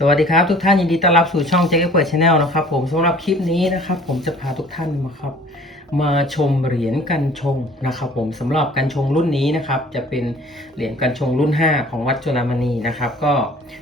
สวัสดีครับทุกท่านยินดีต้อนรับสู่ช่องเจ๊เปิดชาแนลนะครับผมสำหรับคลิปนี้นะครับผมจะพาทุกท่านมาครับ มาชมเหรียญกันชงนะครับผมสำหรับกันชงรุ่นนี้นะครับจะเป็นเหรียญกันชงรุ่น 5 ของวัดจุฬามณีนะครับก็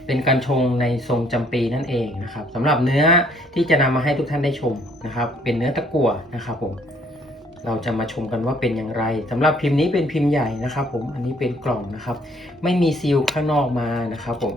เป็นกันชงในทรงจำปีนั่นเองนะครับสำหรับเนื้อที่จะนำมาให้ทุกท่านได้ชมนะครับเป็นเนื้อตะกั่วนะครับผมเราจะมาชมกันว่าเป็นอย่างไรสำหรับพิมพ์นี้เป็นพิมพ์ใหญ่นะครับ ผมอันนี้เป็นกล่องนะครับ ไม่มีซีลข้างนอกมานะครับผม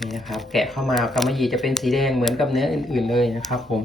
นี่นะครับ แกะเข้ามากำมะหยี่จะเป็นสีแดงเหมือนกับเนื้ออื่นๆเลยนะครับผม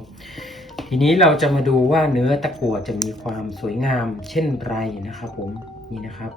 ทีนี้เราจะมาดูว่าเนื้อตะกั่วจะมีความสวยงามเช่นไรนะครับผมนี่นะครับ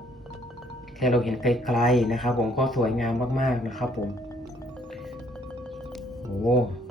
แค่เราเห็นไกลๆนะครับ ผมก็สวยงามมากๆนะครับผมโอ้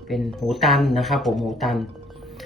เป็นหูตันนะครับผมหูตัน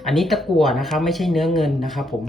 อันนี้ตะกั่วนะครับ ไม่ใช่เนื้อเงินนะครับ ผม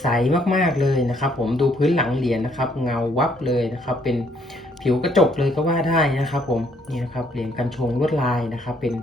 ใสมากๆเลยนะครับ ผมดูพื้นหลังเหรียญนะครับ เงาวับเลยนะครับ เป็น ผิวกระจกเลยก็ว่าได้นะครับผมนี่นะครับเหรียญกันชงลวดลายนะครับ เป็น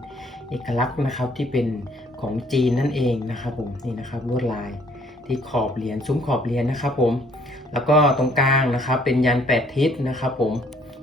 เอกลักษณ์นะครับที่เป็นของจีนนั่นเองนะครับผมนี่นะครับลวดลายที่ขอบเหรียญซุ้มขอบเหรียญนะครับผมแล้วก็ตรงกลางนะครับเป็นยันแปดทิศนะครับผม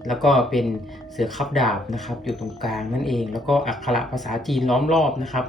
แล้วก็เป็นเสือคับดาบนะครับ อยู่ตรงกลางนั่นเอง แล้วก็อักขระภาษาจีนล้อมรอบนะครับ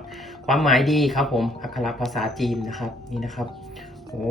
ความหมายดีครับผมอักขระภาษาจีนนะครับนี่นะครับโอ้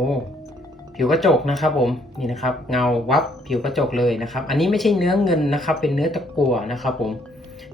ผิวกระจกนะครับผมนี่นะครับเงาวับผิวกระจกเลยนะครับ อันนี้ไม่ใช่เนื้อเงินนะครับ เป็นเนื้อตะกั่วนะครับผม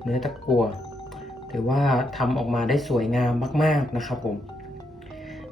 เนื้อตะกั่วถือว่าทำออกมาได้สวยงามมาก ๆนะครับผม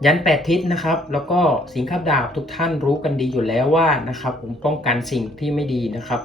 ยันแปดทิศนะครับ แล้วก็สิงคับดาบทุกท่านรู้กันดีอยู่แล้วว่านะครับ ผมป้องกันสิ่งที่ไม่ดีนะครับ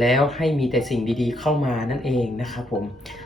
แล้วให้มีแต่สิ่งดีๆเข้ามานั่นเองนะครับ ผม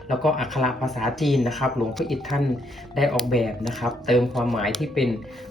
แล้วก็อักขระภาษาจีนนะครับ หลวงพ่ออิฐท่านได้ออกแบบนะครับ เติมความหมายที่เป็น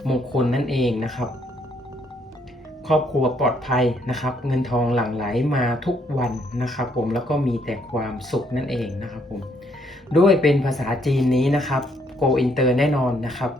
มงคลนั่นเองนะครับ ครอบครัวปลอดภัยนะครับ เงินทองหลั่งไหลมาทุกวันนะครับ ผมแล้วก็มีแต่ความสุขนั่นเองนะครับผมด้วยเป็นภาษาจีนนี้นะครับโกอินเตอร์แน่นอนนะครับ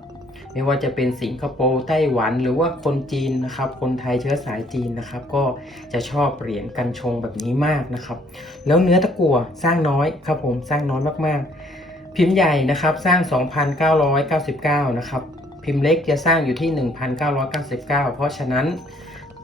ไม่ว่าจะเป็นสิงคโปร์ไต้หวันหรือว่าคนจีนนะครับ คนไทยเชื้อสายจีนนะครับ ก็จะชอบเหรียญกันชงแบบนี้มากนะครับ แล้วเนื้อตะกั่วสร้างน้อยครับผมสร้างน้อยมากๆ พิมพ์ใหญ่นะครับสร้าง 2,999 นะครับ พิมพ์เล็กจะสร้างอยู่ที่ 1,999 เพราะฉะนั้น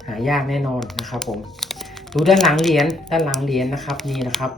หายากแน่นอนนะครับผมดูด้านหลังเหรียญด้านหลังเหรียญนะครับนี่นะครับ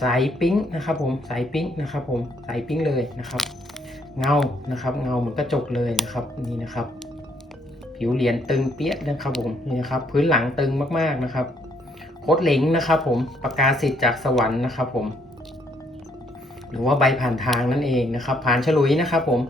สายปิ้งนะครับผมสายปิ้งนะครับผมสายปิ้งเลยนะครับ เงานะครับ เงาเหมือนกระจกเลยนะครับนี่นะครับ ผิวเหรียญตึงเปี้ยนะครับผมนี่นะครับ พื้นหลังตึงมากๆนะครับโคดเหล็งนะครับ ผมประกาศสิทธิ์จากสวรรค์นะครับ ผม หรือว่าใบผ่านทางนั่นเองนะครับ ผ่านฉลุยนะครับ ผม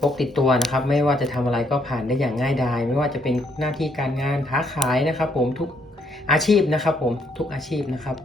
พกติดตัวนะครับ ไม่ว่าจะทำอะไรก็ผ่านได้อย่างง่ายดาย ไม่ว่าจะเป็นหน้าที่การงานค้าขายนะครับ ผมทุกอาชีพนะครับ ผมทุกอาชีพนะครับ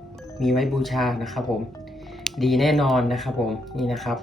มีไว้บูชานะครับ ผมดีแน่นอนนะครับ ผมนี่นะครับ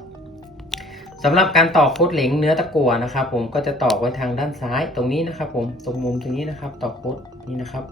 สำหรับการต่อโคดเหล็งเนื้อตะกั่วนะครับ ผมก็จะต่อไว้ทางด้านซ้ายตรงนี้นะครับ ผมตรงมุมตรงนี้นะครับต่อโคดนี่นะครับ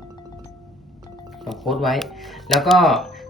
ต่อโคดไว้ แล้วก็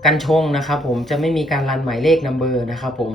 กันชงนะครับ ผมจะไม่มีการรันหมายเลขนัมเบอร์นะครับ ผม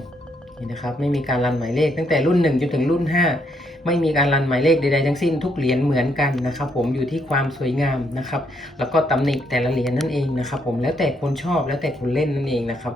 นี่นะครับไม่มีการรันหมายเลข ตั้งแต่รุ่น 1 จนถึงรุ่น 5 ไม่มีการรันหมายเลขใดๆทั้งสิ้นทุกเหรียญเหมือนกันนะครับ ผมอยู่ที่ความสวยงามนะครับ แล้วก็ตำหนิแต่ละเหรียญนั่นเองนะครับ ผมแล้วแต่คนชอบแล้วแต่คนเล่นนั่นเองนะครับ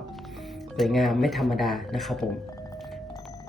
สวยงามไม่ธรรมดานะครับผม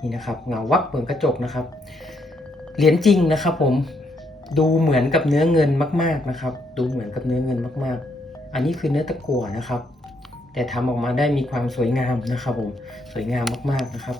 นี่นะครับเงาวับเหมือนกระจกนะครับเหรียญจริงนะครับ ผมดูเหมือนกับเนื้อเงินมาก ๆนะครับ ดูเหมือนกับเนื้อเงินมาก ๆ อันนี้คือเนื้อตะกั่วนะครับ แต่ทำออกมาได้มีความสวยงามนะครับผมสวยงามมากๆนะครับ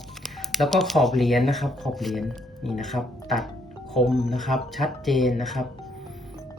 แล้วก็ขอบเหรียญนะครับ ขอบเหรียญนี่นะครับ ตัดคมนะครับ ชัดเจนนะครับ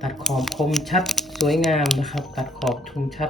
ตัดขอบคมชัดสวยงามนะครับ ตัดขอบทุงชัด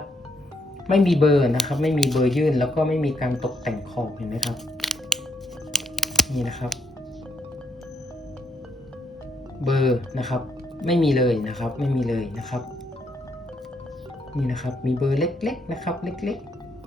ไม่มีเบอร์นะครับ ไม่มีเบอร์ยื่น แล้วก็ไม่มีการตกแต่งขอบเห็นไหมครับ นี่นะครับ เบอร์นะครับ ไม่มีเลยนะครับ ไม่มีเลยนะครับ นี่นะครับ มีเบอร์เล็กๆนะครับ เล็ก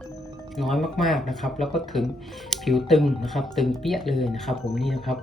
ๆ น้อยมากๆนะครับ แล้วก็ถึงผิวตึงนะครับ ตึงเปี้ยเลยนะครับ ผมนี่นะครับ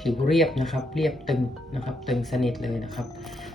ผิวเรียบนะครับ เรียบตึงนะครับ ตึงสนิทเลยนะครับ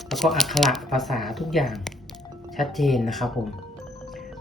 แล้วก็อักขระภาษาทุกอย่างชัดเจนนะครับผม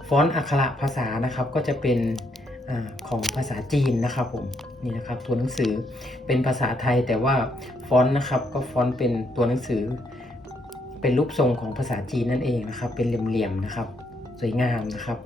ฟอนต์อักขระภาษานะครับ ก็จะเป็นอของภาษาจีนนะครับผม นี่นะครับ ตัวหนังสือเป็นภาษาไทยแต่ว่าฟอนต์นะครับ ก็ฟอนต์เป็นตัวหนังสือ เป็นรูปทรงของภาษาจีนนั่นเองนะครับ เป็นเหลี่ยมๆนะครับ สวยงามนะครับ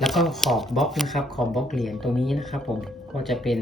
แล้วก็ขอบบล็อกนะครับ ขอบบล็อกเหรียญตรงนี้นะครับ ผมก็จะเป็น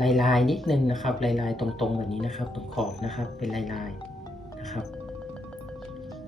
ลายลายๆนิดนึงนะครับ ลายลายๆตรงๆแบบนี้นะครับ ตรงขอบนะครับ เป็นลายลายๆนะครับ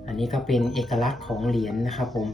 อันนี้ก็เป็นเอกลักษณ์ของเหรียญนะครับ ผม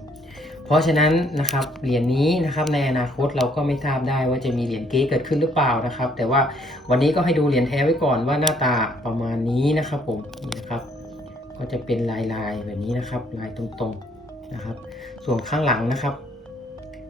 เพราะฉะนั้นนะครับเหรียญนี้นะครับในอนาคตเราก็ไม่ทราบได้ว่าจะมีเหรียญเก๊เกิดขึ้นหรือเปล่านะครับ แต่ว่าวันนี้ก็ให้ดูเหรียญแท้ไว้ก่อนว่าหน้าตาประมาณนี้นะครับผมนี่นะครับ ก็จะเป็นลายลายแบบนี้นะครับ ลายตรงๆนะครับ ส่วนข้างหลังนะครับ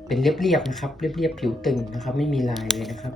เป็นเรียบๆนะครับ เรียบๆผิวตึงนะครับ ไม่มีลายเลยนะครับ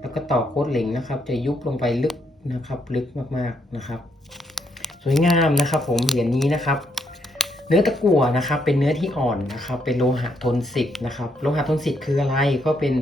แล้วก็ต่อโคดเหล็งนะครับ จะยุบลงไปลึกนะครับ ลึกมากๆนะครับ สวยงามนะครับ ผมเหรียญนี้นะครับ เนื้อตะกั่วนะครับเป็นเนื้อที่อ่อนนะครับเป็นโลหะทนสิทธ์นะครับโลหะทนสิทธ์คืออะไรก็เป็น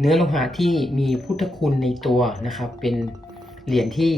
เนื้อโลหะที่มีพุทธคุณในตัวนะครับ เป็นเหรียญที่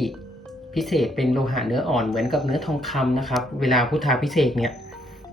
พิเศษเป็นโลหะเนื้ออ่อนเหมือนกับเนื้อทองคำนะครับ เวลาพุทธาพิเศษเนี่ย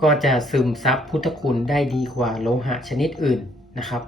ก็จะซึมซับพุทธคุณได้ดีกว่าโลหะชนิดอื่นนะครับ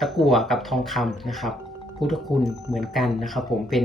ตะกั่วกับทองคำนะครับพุทธคุณเหมือนกันนะครับ ผมเป็น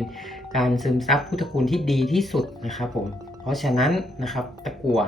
การซึมซับพุทธคุณที่ดีที่สุดนะครับ ผมเพราะฉะนั้นนะครับตะกั่ว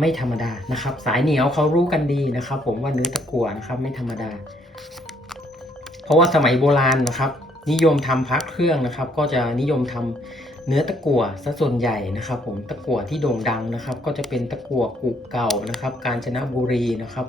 ไม่ธรรมดานะครับ สายเหนียวเขารู้กันดีนะครับ ผมว่าเนื้อตะกั่วนะครับ ไม่ธรรมดา เพราะว่าสมัยโบราณนะครับ นิยมทำพระเครื่องนะครับ ก็จะนิยมทำเนื้อตะกั่วซะส่วนใหญ่นะครับ ผมตะกั่วที่โด่งดังนะครับ ก็จะเป็นตะกั่วกุเก่านะครับ กาญจนบุรีนะครับ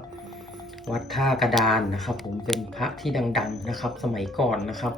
วัดท่ากระดานนะครับ ผมเป็นพระที่ดัง ๆนะครับ สมัยก่อนนะครับ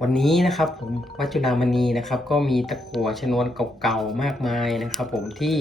วันนี้นะครับผมวัดจุฬามณีนะครับ ก็มีตะกั่วชนวนเก่าๆมากมายนะครับ ผมที่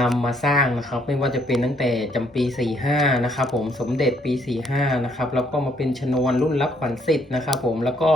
นำมาสร้างนะครับ ไม่ว่าจะเป็นตั้งแต่จำปี 45 นะครับผมสมเด็จปี 45 นะครับแล้วก็มาเป็นชนวนรุ่นรับขวัญสิทธิ์นะครับผมแล้วก็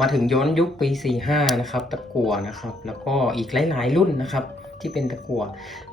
มาถึงย้อนยุคปี 45 นะครับตะกั่วนะครับ แล้วก็อีกหลาย ๆ รุ่นนะครับที่เป็นตะกั่ว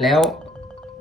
แล้ว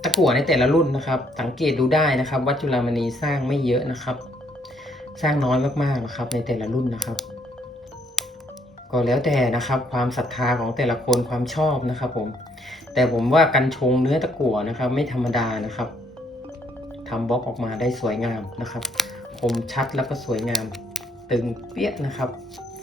ตะกั่วในแต่ละรุ่นนะครับ สังเกตดูได้นะครับวัดจุฬามณีสร้างไม่เยอะนะครับ สร้างน้อยมากๆนะครับในแต่ละรุ่นนะครับ ก็แล้วแต่นะครับ ความศรัทธาของแต่ละคนความชอบนะครับ ผม แต่ผมว่ากันชงเนื้อตะกั่วนะครับ ไม่ธรรมดานะครับทำบล็อกออกมาได้สวยงามนะครับ คมชัดแล้วก็สวยงาม ตึงเปี้ยนะครับ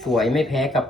สวยไม่แพ้กับ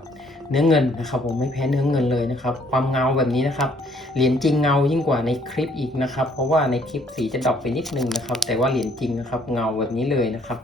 เนื้อเงินนะครับ ผมไม่แพ้เนื้อเงินเลยนะครับ ความเงาแบบนี้นะครับ เหรียญจริงเงายิ่งกว่าในคลิปอีกนะครับ เพราะว่าในคลิปสีจะดอปไปนิดนึงนะครับ แต่ว่าเหรียญจริงนะครับ เงาแบบนี้เลยนะครับ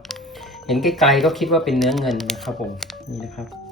เห็นไกลๆก็คิดว่าเป็นเนื้อเงินนะครับ ผมนี่นะครับ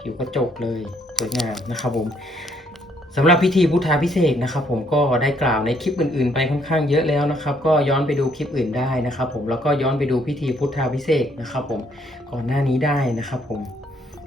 ผิวกระจกเลยสวยงามนะครับผมสำหรับพิธีพุทธาพิเศษนะครับ ผมก็ได้กล่าวในคลิปอื่นๆ ไปค่อนข้างเยอะแล้วนะครับ ก็ย้อนไปดูคลิปอื่นได้นะครับ ผมแล้วก็ย้อนไปดูพิธีพุทธาพิเศษนะครับ ผมก่อนหน้านี้ได้นะครับ ผม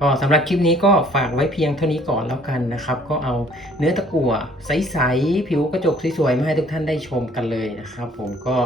ก็สำหรับคลิปนี้ก็ฝากไว้เพียงเท่านี้ก่อนแล้วกันนะครับ ก็เอาเนื้อตะกั่วใสๆผิวกระจกสวยๆมาให้ทุกท่านได้ชมกันเลยนะครับ ผมก็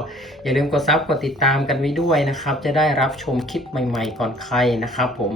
อย่าลืมกดซับกดติดตามกันไว้ด้วยนะครับ จะได้รับชมคลิปใหม่ ๆ ก่อนใครนะครับ ผม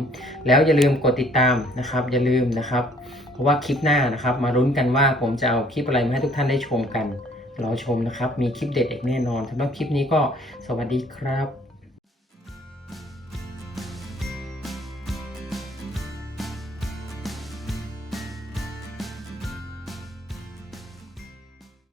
แล้วอย่าลืมกดติดตามนะครับ อย่าลืมนะครับ เพราะว่าคลิปหน้านะครับ มาลุ้นกันว่าผมจะเอาคลิปอะไรมาให้ทุกท่านได้ชมกันรอชมนะครับ มีคลิปเด็ดอีกแน่นอนสำหรับคลิปนี้ก็สวัสดีครับ